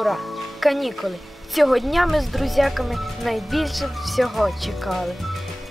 Ура! Канікули! Цього дня ми з друзяками найбільше всього чекали.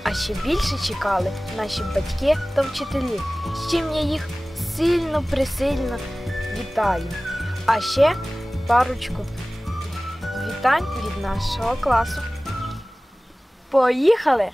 А ще більше чекали наші батьки та вчителі, з чим я їх сильно присильно вітаю. А ще парочку вітань від нашого класу. Поїхали!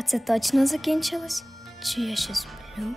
А це точно закінчилось? Чи я ще сплю?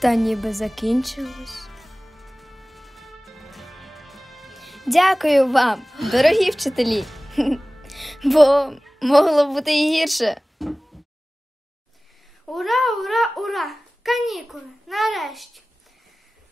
Та ніби закінчилось. Дякую вам, дорогі вчителі. Бо могло бути і гірше. Ура, ура, ура! Канікули! Нарешті!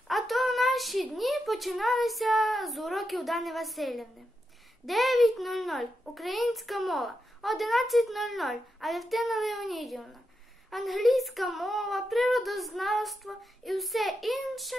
А то наші дні починалися з уроків Дани Васильівни. 9.00 українська мова, 11.00 Алевтина Леонідівна, англійська мова, природознавство і все інше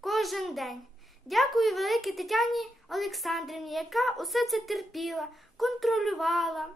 кожен день. Дякую великій Тетяні Олександрівні, яка усе це терпіла, контролювала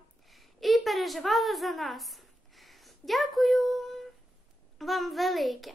і переживала за нас. Дякую вам велике.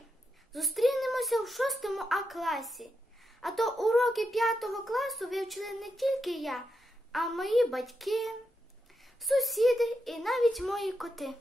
Зустрінемося в шостому А класі. А то уроки п'ятого класу вивчили не тільки я, а мої батьки, сусіди і навіть мої коти.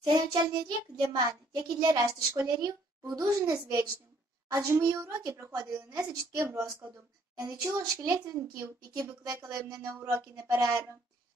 Цей навчальний рік для мене, як і для решти школярів, був дуже незвичним, адже мої уроки проходили не за чітким розкладом. Я не чула шкільних дзвінків, які викликали мене на уроки неперервно.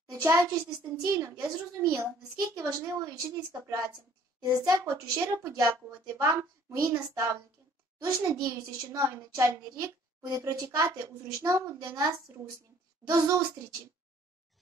Навчаючись дистанційно, я зрозуміла, наскільки важливою вчительська праця, і за це хочу щиро подякувати вам, мої наставники. Дуже надіюся, що новий навчальний рік буде протікати у зручному для нас руслі. До зустрічі!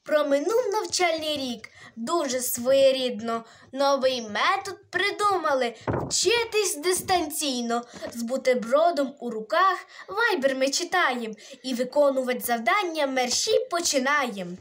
Проминув навчальний рік дуже своєрідно. Новий метод придумали вчитись дистанційно. З бутербродом у руках вайбер ми читаєм і виконувати завдання мерші починаєм.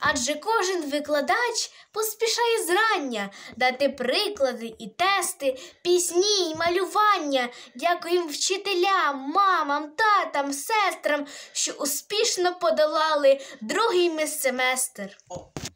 Адже кожен викладач поспішає зрання дати приклади і тести, пісні і малювання. Дякуємо вчителям, мамам, татам, сестрам, що успішно подолали другий ми семестр.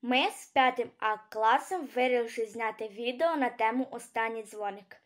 Ми з п'ятим А класом вирішили зняти відео на тему Останній дзвоник.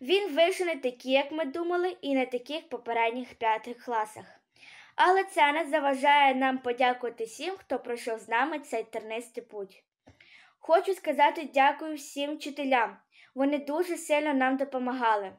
Він вийшов не такий, як ми думали, і не такий, як попередніх п'ятих класах. Але це не заважає нам подякувати всім, хто пройшов з нами цей тернистий путь. Хочу сказати дякую всім вчителям. Вони дуже сильно нам допомагали.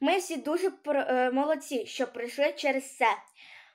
Ми всі дуже е, молодці, що пройшли через це.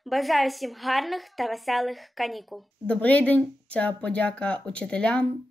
Бажаю всім гарних та веселих канікул. Добрий день, ця подяка учителям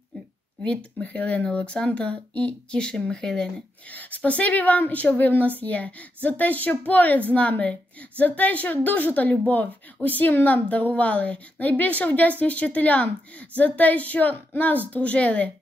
від Михайлини Олександра і Тіші Михайлини. Спасибі вам, що ви в нас є, за те, що поряд з нами, за те, що душу та любов усім нам дарували. Найбільше вдячні вчителям за те, що нас здружили,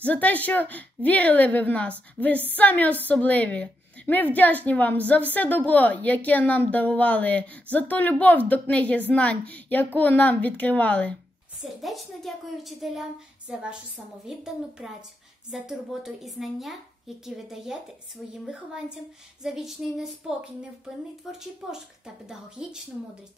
за те, що вірили ви в нас, ви самі особливі. Ми вдячні вам за все добро, яке нам дарували, за ту любов до книги знань, яку нам відкривали. Сердечно дякую вчителям за вашу самовіддану працю, за турботу і знання, які ви даєте своїм вихованцям, за вічний неспокій, невпинний творчий пошук та педагогічну мудрість.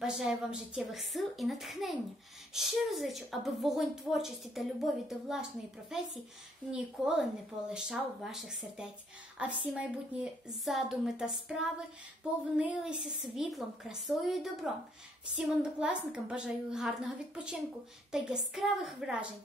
Бажаю вам життєвих сил і натхнення. Щиро зичу, аби вогонь творчості та любові до власної професії ніколи не полишав ваших сердець, а всі майбутні задуми та справи повнилися світлом, красою і добром. Всім однокласникам бажаю гарного відпочинку та яскравих вражень,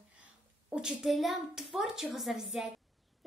учителям творчого завзяття.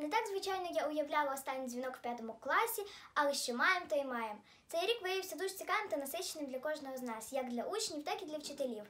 Не так, звичайно, я уявляла останній дзвінок в п'ятому класі, але що маємо, то й маємо. Цей рік виявився дуже цікавим та насиченим для кожного з нас, як для учнів, так і для вчителів.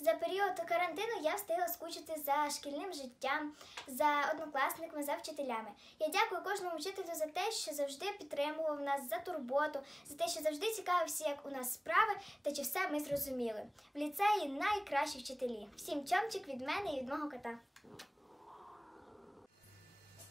За період карантину я встигла скучити за шкільним життям, за однокласниками, за вчителями. Я дякую кожному вчителю за те, що завжди підтримував нас, за турботу, за те, що завжди цікавився, як у нас справи та чи все ми зрозуміли. В ліцеї найкращі вчителі. Всім чомчик від мене і від мого кота.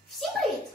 Всім привіт!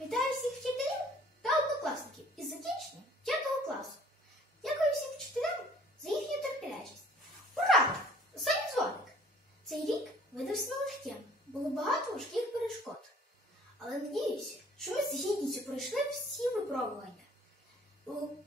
Вітаю всіх вчителів та однокласників із закінченням 5 класу. Дякую всім вчителям за їхню терпеливість. Ура! Останній дзвоник! Цей рік видався нелегким. Було багато важких перешкод. Але надіюся, що ми з гідністю пройшли всі випробування.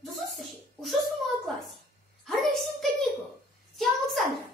До зустрічі у 6 класі. Гарних всім канікул! Тетяна Олександра!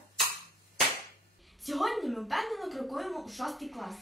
Сьогодні ми впевнено крокуємо у шостий клас.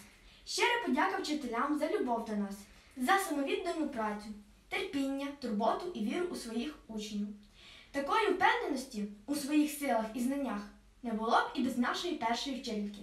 Щира подяка вчителям за любов до нас, за самовіддану працю, терпіння, турботу і віру у своїх учнів. Такої впевненості у своїх силах і знаннях не було б і без нашої першої вчительки.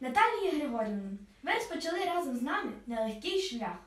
Наталії Григорівни, ви розпочали разом з нами нелегкий шлях.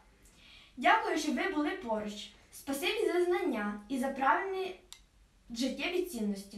Дякую, що ви були поруч. Спасибі за знання і за правильні життєві цінності,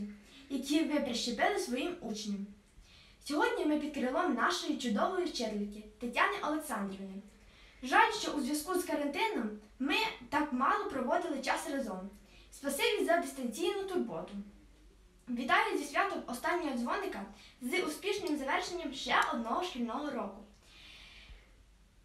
які ви прищепили своїм учням. Сьогодні ми під крилом нашої чудової вчительки Тетяни Олександрівни. Жаль, що у зв'язку з карантином ми так мало проводили час разом. Спасибі за дистанційну турботу. Вітаю зі святом останнього дзвоника з успішним завершенням ще одного шкільного року,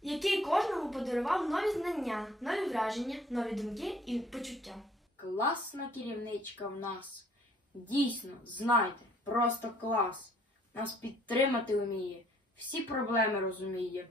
який кожному подарував нові знання, нові враження, нові думки і почуття. Класна керівничка в нас. Дійсно, знайте, просто клас. Нас підтримати вміє, всі проблеми розуміє.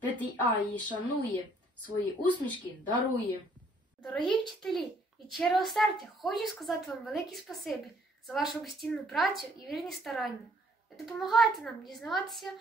П'ятий А її шанує, свої усмішки дарує. Дорогі вчителі, від щирого серця хочу сказати вам велике спасибі за вашу постійну працю і вірні старання. Ви допомагаєте нам дізнаватися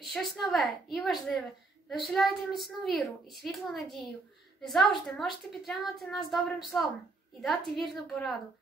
щось нове і важливе. Ви вселяєте міцну віру і світлу надію. Ви завжди можете підтримати нас добрим словом і дати вірну пораду.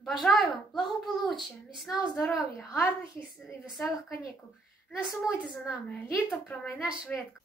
Бажаю вам благополуччя, міцного здоров'я, гарних і веселих канікул. Не сумуйте за нами, літо промайне швидко.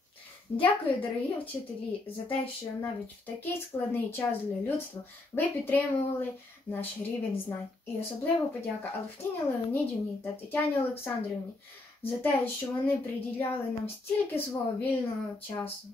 Дякую, дорогі вчителі, за те, що навіть в такий складний час для людства ви підтримували наш рівень знань. І особливо подяка Алевтині Леонідівні та Тетяні Олександрівні за те, що вони приділяли нам стільки свого вільного часу.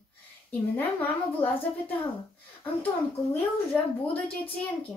І мене мама була запитала: Антон, коли вже будуть оцінки?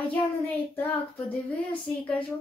А я на неї так подивився і кажу: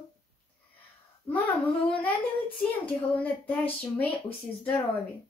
Мамо, головне не оцінки, головне те, що ми усі здорові.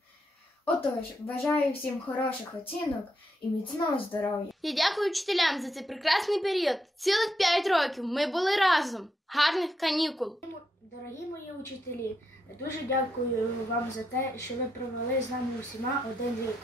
Отож, бажаю всім хороших оцінок і міцного здоров'я. Я дякую вчителям за цей прекрасний період. Цілих п'ять років ми були разом. Гарних канікул. Дорогі мої учителі, я дуже дякую вам за те, що ви провели з нами усіма один рік.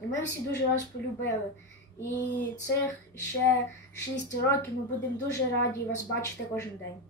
І ми всі дуже вас полюбили. І цих ще шість років ми будемо дуже раді вас бачити кожен день.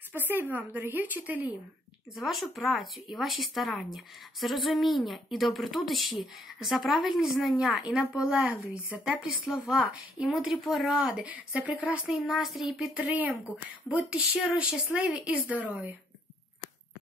Спасибі вам, дорогі вчителі, за вашу працю і ваші старання, за розуміння і доброту душі, за правильні знання і наполегливість, за теплі слова і мудрі поради, за прекрасний настрій і підтримку. Будьте щиро щасливі і здорові.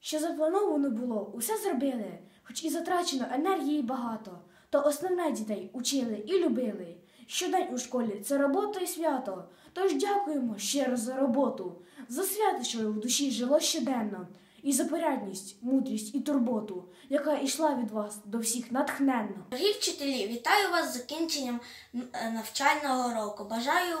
Що заплановано було, усе зробили, хоч і затрачено енергії багато, то основне дітей учили і любили. Щодень у школі це робота і свято. Тож дякуємо щиро за роботу, за свято, що в душі жило щоденно, і за порядність, мудрість і турботу, яка йшла від вас до всіх натхненно. Дорогі вчителі, вітаю вас з закінченням е, навчального року. Бажаю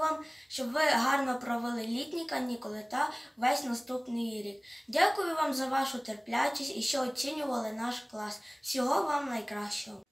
вам, щоб ви гарно провели літні канікули та весь наступний рік. Дякую вам за вашу терплячість і що оцінювали наш клас. Всього вам найкращого.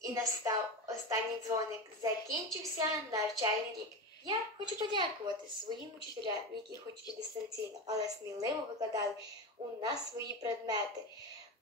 І настав останній дзвоник. Закінчився навчальний рік. Я хочу подякувати своїм учителям, які хоч і дистанційно, але сміливо викладали у нас свої предмети.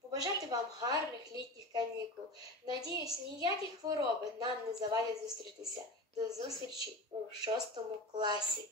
Побажати вам гарних літніх канікул. Надіюсь, ніякі хвороби нам не завадять зустрітися. До зустрічі у шостому класі.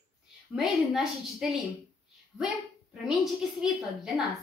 Милі наші вчителі, ви промінчики світла для нас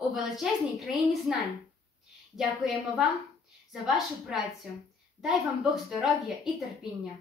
у величезній країні знань. Дякуємо вам за вашу працю. Дай вам Бог здоров'я і терпіння.